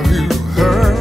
Have you heard?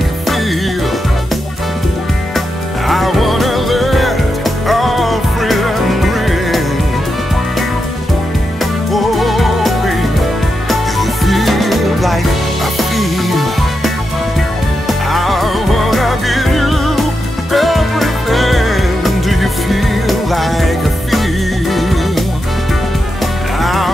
like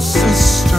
sister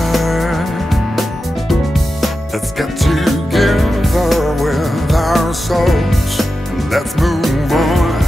Let's get together with our souls. And Let's move on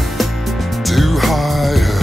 to higher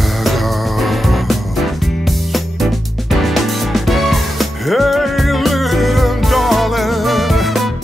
Hey little darling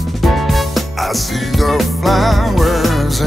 I see the flowers